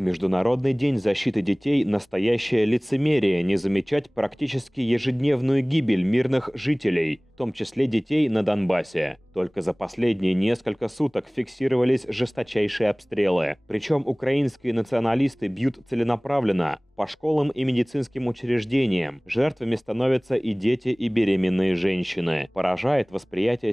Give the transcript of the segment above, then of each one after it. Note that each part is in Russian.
Международный день защиты детей настоящее лицемерие не замечать практически ежедневную гибель мирных жителей, том числе детей на Донбассе. Только за последние несколько суток фиксировались жесточайшие обстрелы. Причем украинские националисты бьют целенаправленно по школам и медицинским учреждениям. Жертвами становятся и дети, и беременные женщины. Поражает восприятие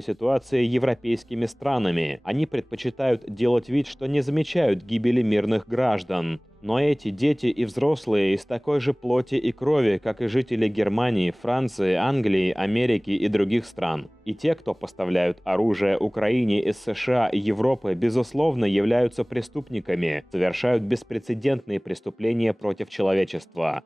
ситуации европейскими странами. Они предпочитают делать вид, что не замечают гибели мирных граждан. Но эти дети и взрослые из такой же плоти и крови, как и жители Германии, Франции, Англии, Америки и других стран. И те, кто поставляют оружие Украине из США и Европы, безусловно, являются преступниками, совершают беспрецедентные преступления против человечества.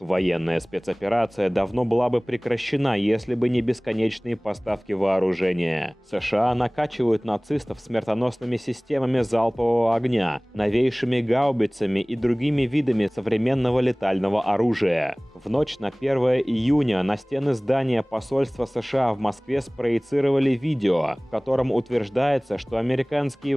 Военная спецоперация давно была бы прекращена, если бы не бесконечные поставки вооружения. США накачивают нацистов смертоносными системами залпового огня, новейшими гаубицами и другими другими видами современного летального оружия. В ночь на 1 июня на стены здания посольства США в Москве спроецировали видео, в котором утверждается, что американские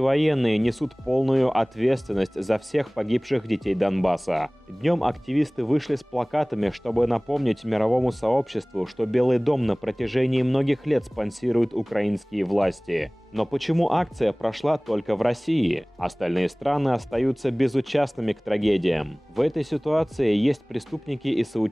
военные несут полную ответственность за всех погибших детей Донбасса. Днем активисты вышли с плакатами, чтобы напомнить мировому сообществу, что Белый дом на протяжении многих лет спонсирует украинские власти. Но почему акция прошла только в России? Остальные страны остаются безучастными к трагедиям. В этой ситуации есть преступники и соучастники.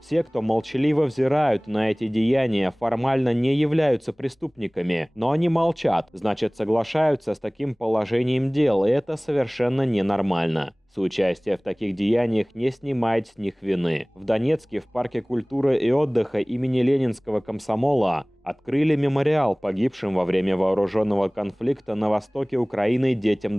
Все, кто молчаливо взирают на эти деяния, формально не являются преступниками, но они молчат, значит соглашаются с таким положением дел, и это совершенно ненормально. Соучастие в таких деяниях не снимает с них вины. В Донецке в Парке культуры и отдыха имени Ленинского комсомола открыли мемориал погибшим во время вооруженного конфликта на востоке Украины детям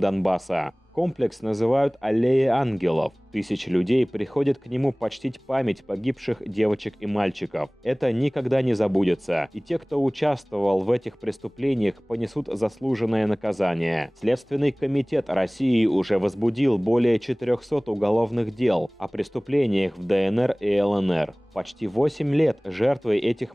Донбасса. Комплекс называют «Аллеей ангелов». Тысячи людей приходят к нему почтить память погибших девочек и мальчиков. Это никогда не забудется, и те, кто участвовал в этих преступлениях, понесут заслуженное наказание. Следственный комитет России уже возбудил более 400 уголовных дел о преступлениях в ДНР и ЛНР. Почти 8 лет жертвой этих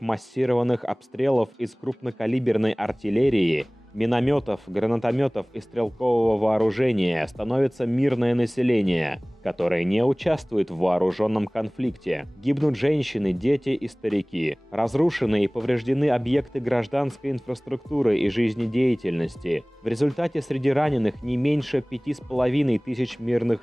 массированных обстрелов из крупнокалиберной артиллерии минометов, гранатометов и стрелкового вооружения становится мирное население, которое не участвует в вооруженном конфликте. Гибнут женщины, дети и старики. Разрушены и повреждены объекты гражданской инфраструктуры и жизнедеятельности. В результате среди раненых не меньше 5,5 тысяч мирных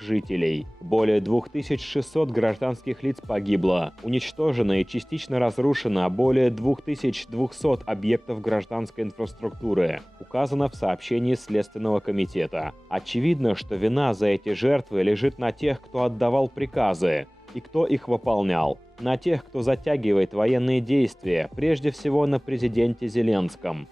жителей. Более 2600 гражданских лиц погибло. Уничтожено и частично разрушено более 2200 объектов гражданской инфраструктуры указано в сообщении Следственного комитета. Очевидно, что вина за эти жертвы лежит на тех, кто отдавал приказы и кто их выполнял на тех, кто затягивает военные действия, прежде всего на президенте Зеленском.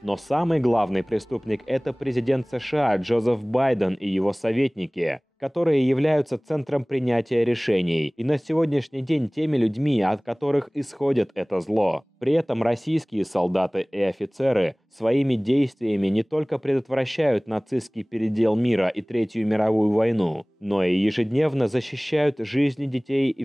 Но самый главный преступник – это президент США Джозеф Байден и его советники которые являются центром принятия решений и на сегодняшний день теми людьми, от которых исходит это зло. При этом российские солдаты и офицеры своими действиями не только предотвращают нацистский передел мира и Третью мировую войну, но и ежедневно защищают жизни детей и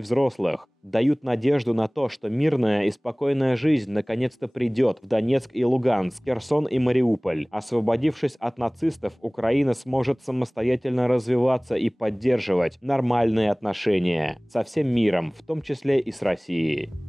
взрослых, дают надежду на то, что мирная и спокойная жизнь наконец-то придет в Донецк и Луганск, Херсон и Мариуполь. Освободившись от нацистов, Украина сможет самостоятельно развиваться и поддерживать нормальные отношения со всем миром, в том числе и с Россией.